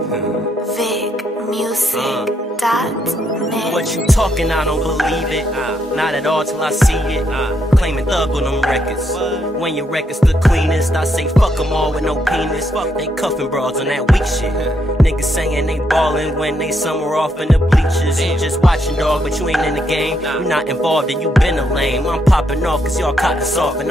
Vic Music. Uh. What you talking, I don't believe it. Uh, not at all till I see it. Uh, claiming thug on them records. When your records the cleanest, I say fuck them all with no penis. Fuck, they cuffing broads on that weak shit. Niggas saying they ballin' when they somewhere off in the bleachers. You just watching, dog, but you ain't in the game. You not involved and you been a lame. I'm popping off cause y'all cotton soft and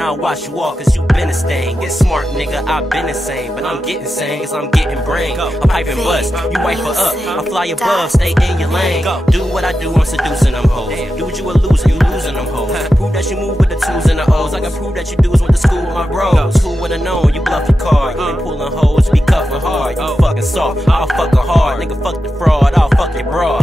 I'll watch you off cause you been a stain. Get smart, nigga, I been insane. But I'm getting sane cause I'm getting brain. I'm piping bust, you wipe her up. I fly above, stay in your lane. Do what I do, I'm seducing them hoes. Dude, you a loser, you losing them hoes. Prove that you move with the twos and the O's. I can prove that you dudes went to school with my bros. Who would've known you bluff your card? You ain't pulling hoes, you be cuffing hard. You fucking soft, I'll fuck her hard. Nigga, fuck the fraud, I'll fuck your broad.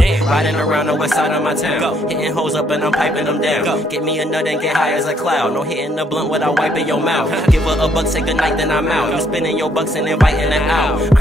Riding around the west side of my town. Hitting hoes up and I'm piping them down. Get me a nut and get high as a cloud. No hitting the blunt without wiping your mouth. Give her a buck, say goodnight, then I'm out. You spinning your bucks and inviting her out.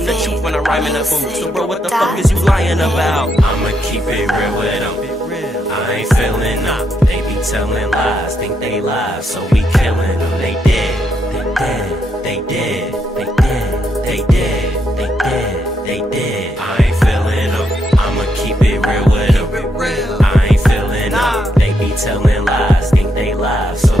I am the truth when I rhyme in the booth. So bro, what the fuck is you lying about? I'ma keep it real with them. I ain't feeling up. They be telling lies, think they live, so we killing them. They dead, they dead, they dead, they dead, they dead, they dead, they dead. I ain't feeling up. I'ma keep it real with them. I ain't feeling up. They be telling lies, think they live, so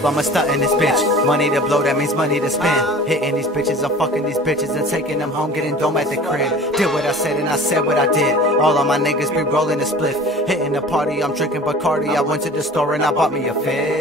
Up I'ma stunt in this bitch. Money to blow, that means money to spend. Hitting these bitches, I'm fucking these bitches and taking them home, getting dome at the crib. Did what I said and I said what I did. All of my niggas be rolling a spliff. Hitting the party, I'm drinking Bacardi. I went to the store and I bought me a fifth.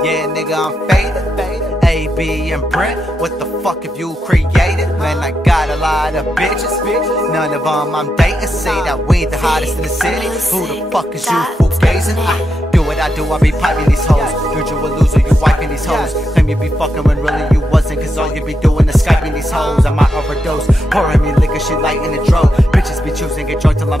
Yeah, nigga, I'm faded. A, B, and Brent. What the fuck if you created? Man, I got a lot of bitches. None of them I'm dating. Say that we ain't the hottest in the city. Who the fuck is you, fool gazing? I what I do, I be piping these hoes. Dude, you a loser, you wiping these hoes. Claim you be fucking when really you wasn't. Cause all you be doing is skyping these hoes. I might overdose. Pouring me liquor, shit she lighting the drone. Bitches be choosing, get drunk till I'm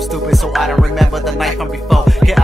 stupid. So I don't remember the night from before. Get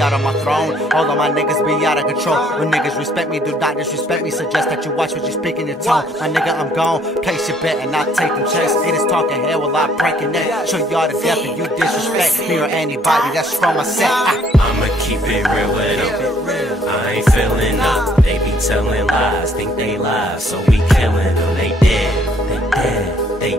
out of my throne. All of my niggas be out of control. When niggas respect me, do not disrespect me. Suggest that you watch what you speak in your tone. My nigga, I'm gone. Place your bet and I take them checks. Haters talking hell while I break your neck. Show y'all the death and you disrespect me or anybody that's from my set. Ah. I'ma keep it real with. I ain't feeling up. They be telling lies, think they live, so we killing them. They dead, they dead, they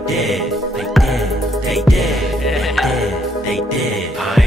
dead, they dead, they dead, they dead, they dead. I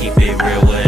keep it real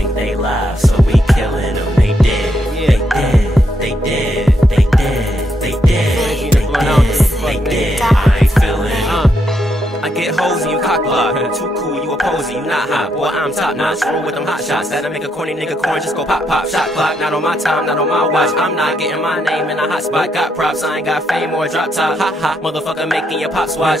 get hoes and you cock block. Too cool, you a posy, you not hot. Boy, I'm top notch. Roll with them hot shots. That'll make a corny nigga corn just go pop pop. Shot clock, not on my time, not on my watch. I'm not getting my name in a hot spot. Got props, I ain't got fame or a drop top. Ha ha, motherfucker making your pops watch.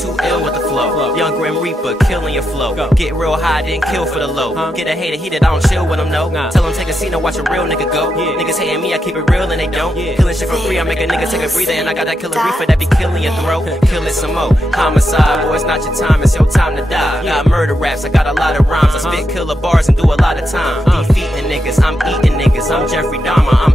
Too ill with the flow. Young Grim Reaper, killing your flow. Get real high, then kill for the low. Get a hater heated, I don't chill with them, no. Tell them take a seat and watch a real nigga go. Niggas hating me, I keep it real and they don't. Killing shit for free, I make a nigga take a breather. And I got that killer reefer that be killing your throat. Kill it some more. Homicide, boy, it's not your time, it's your time to die. Got murder raps, I got a lot of rhymes. I spit killer bars and do a lot of time. Defeating niggas, I'm eating niggas. I'm Jeffrey Dahmer, I'm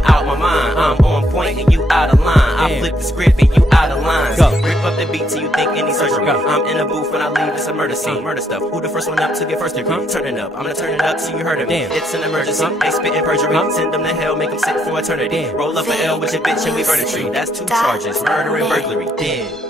out my mind. I'm on point and you out of line. I flip the script and you out of lines. Rip up the beat till you think any surgery. I'm in a booth when I leave, it's a murder scene. Murder stuff. Who the first one up to get first degree? Turn it up. I'm gonna turn it up till you heard of me. It's an emergency. They spitting perjury. Send them to hell, make them sit for eternity. Roll up an L with your bitch and we burn a tree. That's two charges. Murder and burglary. Dead.